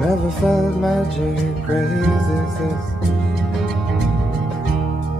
never felt magic crazy as this.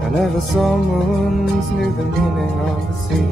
I never saw moons, knew the meaning of the sea.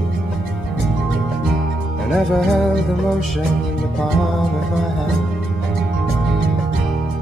I never held emotion in the palm of my hand.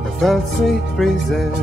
I felt sweet breezes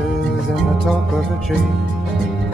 in the top of a tree,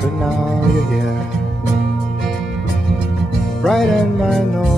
but now you're here, bright in my northern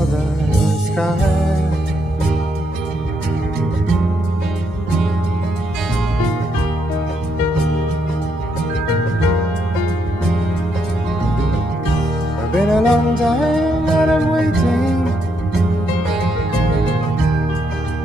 a long time that I'm waiting.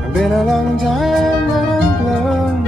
It's been a long time that I'm blown.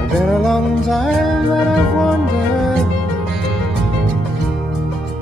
It's been a long time that I've wandered.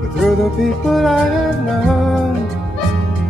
But through the people I have known.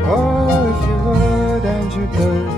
Oh, if you would and you could.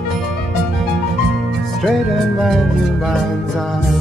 Straighten my new mind's eye.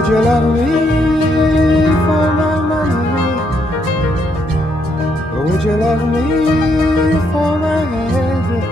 Would you love me for my money? Or would you love me for my head?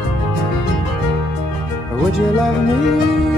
Or would you love me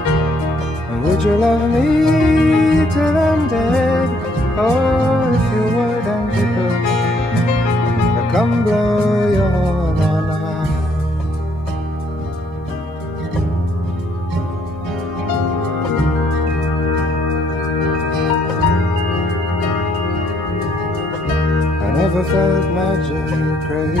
Felt magic crazy.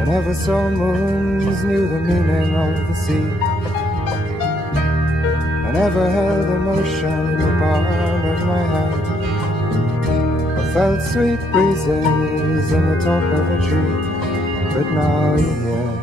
I never saw moons, knew the meaning of the sea. I never held emotion in the palm of my hand. I felt sweet breezes in the top of a tree, but now you're here,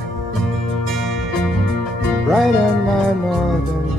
bright in my northern.